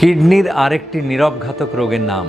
কিডনির আরেকটি নীরবঘাতক রোগের নাম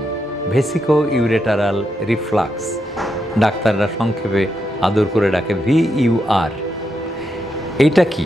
ভেসিকো ইউরেটারাল রিফ্লাক্স। ডাক্তাররা সংক্ষেপে আদর করে ডাকে ভিইউআর। এইটা কি?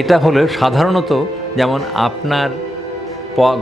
এটা হলো সাধারণত যেমন আপনার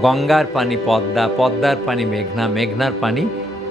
গঙ্গার পানি পদ্মা, পদ্মার পানি মেঘনা, মেঘনার পানি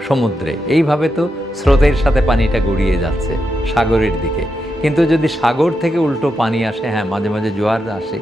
সমুদ্রে। এইভাবে তো স্রোতের সাথে পানিটা গড়িয়ে যাচ্ছে সাগরের দিকে। কিন্তু যদি সাগর থেকে উল্টো পানি আসে হ্যাঁ মাঝে মাঝে জোয়ার আসে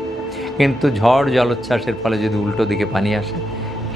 কিন্তু ঝড় জলোচ্ছ্বাসের ফলে যদি উল্টো দিকে পানি আসে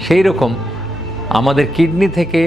সেই রকম আমাদের কিডনি থেকে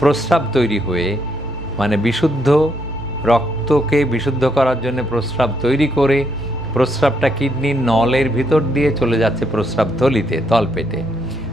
প্রস্রাব তৈরি হয়ে মানে বিশুদ্ধ রক্তকে বিশুদ্ধ করার জন্য প্রস্রাব তৈরি করে, প্রস্রাবটা কিডনির নলের ভিতর দিয়ে চলে যাচ্ছে প্রস্রাব থলিতে, তলপেটে।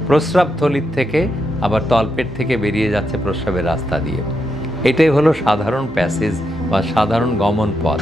প্রস্রাব থলির থেকে আবার তলপেট থেকে বেরিয়ে যাচ্ছে প্রস্রাবের রাস্তা দিয়ে। এটাই হলো সাধারণ প্যাসেজ বা সাধারণ গমন পথ।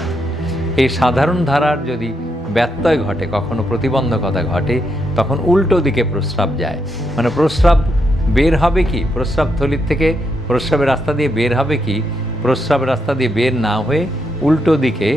এই সাধারণ ধারার যদি ব্যত্যয় ঘটে, কখনো প্রতিবন্ধকতা ঘটে, তখন উল্টো দিকে প্রস্রাব যায়। মানে প্রস্রাব বের হবে কি? প্রস্রাব থলির থেকে প্রস্রাবের রাস্তা দিয়ে বের হবে কি? প্রস্রাবের রাস্তা দিয়ে বের না হয়ে উল্টো দিকে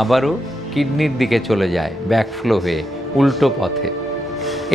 আবারও কিডনির দিকে চলে যায়, ব্যাকফ্লো হয়ে, উল্টো পথে।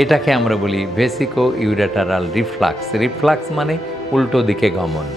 এটাকে আমরা বলি ভেসিকো ইউরেটারাল রিফ্লাক্স। রিফ্লাক্স মানে উল্টো দিকে গমন।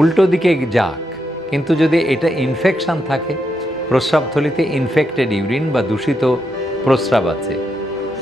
উল্টো দিকে যাক, কিন্তু যদি এটা ইনফেকশান থাকে প্রস্রাবথলিতে ইনফেক্টেড ইউরিন বা দূষিত প্রস্রাব আছে।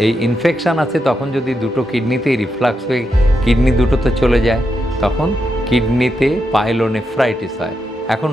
এই ইনফেকশান আছে তখন যদি দুটো কিডনিতেই রিফ্লাক্স হয়ে কিডনি দুটোতে চলে যায়, তখন কিডনিতে পাইলোনেফ্রাইটিস হয়। এখন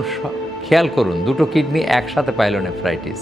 খেয়াল করুন, দুটো কিডনি একসাথে পাইলোনেফ্রাইটিস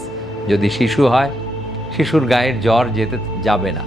যদি শিশু হয়, শিশুর গায়ের জ্বর যেতে যাবে না।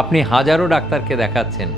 আপনি হাজারো ডাক্তারকে দেখাচ্ছেন,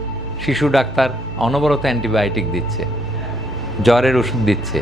শিশু ডাক্তার অনবরত অ্যান্টিবায়োটিক দিচ্ছে, জ্বরের ওষুধ দিচ্ছে।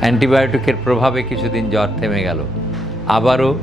অ্যান্টিবায়োটিকের প্রভাবে কিছুদিন জ্বর থেমে গেল। আবারও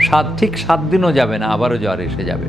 সাত, ঠিক সাত দিনও যাবে না, আবারও জ্বর এসে যাবে।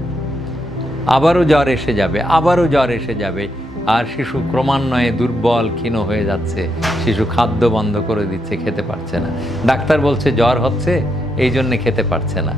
আবারও জ্বর এসে যাবে, আবারও জ্বর এসে যাবে। আর শিশু ক্রমান্বয়ে দুর্বল, ক্ষীণ হয়ে যাচ্ছে। শিশু খাদ্য বন্ধ করে দিচ্ছে, খেতে পারছে না। ডাক্তার বলছে, জ্বর হচ্ছে, এই জন্যে খেতে পারছে না।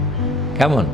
কেমন?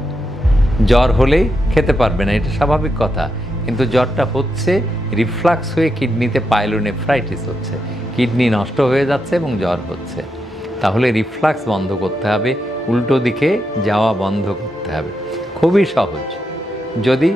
জ্বর হলেই খেতে পারবে না, এটা স্বাভাবিক কথা। কিন্তু জ্বরটা হচ্ছে রিফ্লাক্স হয়ে কিডনিতে পাইলোনেফ্রাইটিস হচ্ছে। কিডনি নষ্ট হয়ে যাচ্ছে এবং জ্বর হচ্ছে। তাহলে রিফ্লাক্স বন্ধ করতে হবে, উল্টো দিকে যাওয়া বন্ধ করতে হবে। খুবই সহজ। যদি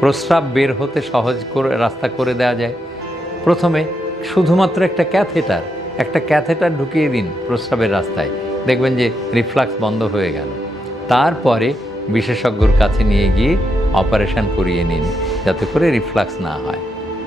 প্রস্রাব বের হতে সহজ করে, রাস্তা করে দেওয়া যায়, প্রথমে শুধুমাত্র একটা ক্যাথেটার একটা ক্যাথেটার ঢুকিয়ে দিন প্রস্রাবের রাস্তায়। দেখবেন যে রিফ্লাক্স বন্ধ হয়ে গেল। তারপরে বিশেষজ্ঞর কাছে নিয়ে গিয়ে অপারেশন করিয়ে নিন, যাতে করে রিফ্লাক্স না হয়।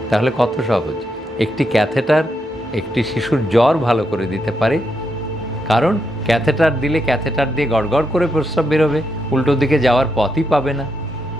তাহলে কত সহজ? একটি ক্যাথেটার একটি শিশুর জ্বর ভালো করে দিতে পারে, কারণ ক্যাথেটার দিলে ক্যাথেটার দিয়ে গড়গড় করে প্রস্রাব বেরোবে, উল্টো দিকে যাওয়ার পথই পাবে না,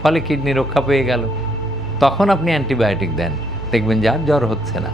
ফলে কিডনি রক্ষা পেয়ে গেল। তখন আপনি অ্যান্টিবায়োটিক দেন, দেখবেন যার জ্বর হচ্ছে না,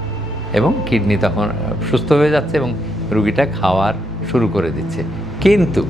এবং কিডনি তখন সুস্থ হয়ে যাচ্ছে এবং রুগীটা খাওয়ার শুরু করে দিচ্ছে। কিন্তু,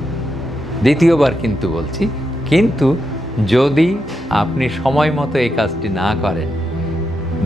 দ্বিতীয়বার কিন্তু বলছি, কিন্তু যদি আপনি সময় মতো এই কাজটি না করেন,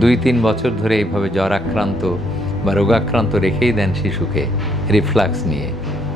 দুই তিন বছর ধরে এইভাবে জ্বর আক্রান্ত বা রোগাক্রান্ত রেখেই দেন শিশুকে রিফ্লাক্স নিয়ে,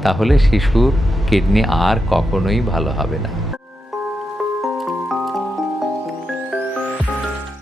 তাহলে শিশুর কিডনি আর কখনোই ভালো হবে না।